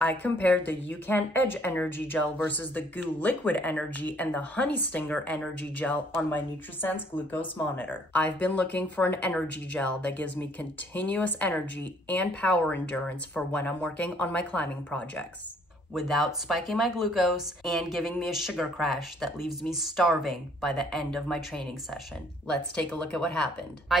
I compared the UCAN Edge Energy Gel versus the GU Liquid Energy and the Honey Stinger Energy Gel on my NutriSense glucose monitor. I've been looking for an energy gel that gives me continuous energy and power endurance for when I'm working on my climbing projects without spiking my glucose and giving me a sugar crash that leaves me starving by the end of my training session. Let's take a look at what happened. I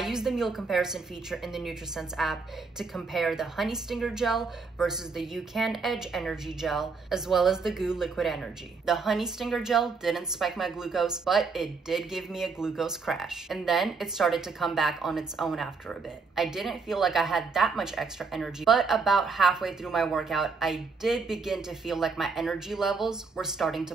used the meal comparison feature in the NutriSense app to compare the Honey Stinger gel versus the UCAN Edge Energy gel, as well as the GU Liquid Energy. The Honey Stinger gel didn't spike my glucose, but it did give me a glucose crash. And then it started to come back on its own after a bit. I didn't feel like I had that much extra energy, but about halfway through my workout, I did begin to feel like my energy levels were starting to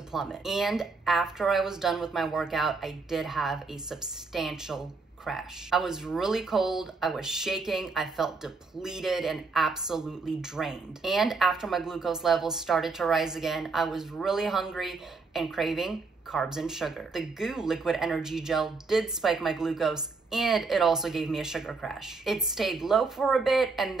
plummet. And after I was done with my workout, I did have a substantial crash. I was really cold, I was shaking, I felt depleted and absolutely drained. And after my glucose levels started to rise again, I was really hungry and craving carbs and sugar. The GU liquid energy gel did spike my glucose and it also gave me a sugar crash. It stayed low for a bit and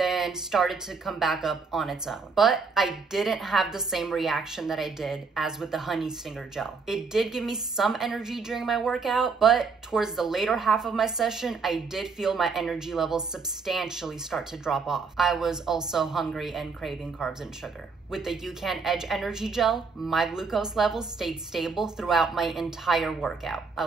then started to come back up on its own. But I didn't have the same reaction that I did as with the Honey Stinger gel. It did give me some energy during my workout, but towards the later half of my session, I did feel my energy levels substantially start to drop off. I was also hungry and craving carbs and sugar. With the UCAN Edge Energy Gel, my glucose levels stayed stable throughout my entire workout. I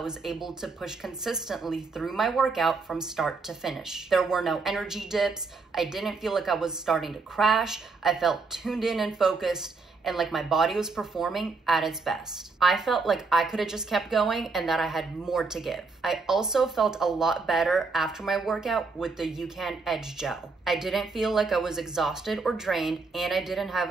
was able to push consistently through my workout from start to finish. There were no energy dips. I didn't feel like I was starting to crash. I felt tuned in and focused and like my body was performing at its best. I felt like I could have just kept going and that I had more to give. I also felt a lot better after my workout with the UCAN Edge Gel. I didn't feel like I was exhausted or drained and I didn't have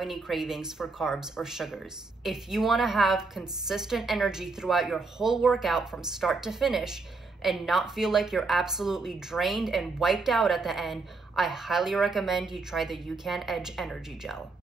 any cravings for carbs or sugars. If you wanna have consistent energy throughout your whole workout from start to finish, and not feel like you're absolutely drained and wiped out at the end, I highly recommend you try the UCAN Edge Energy Gel.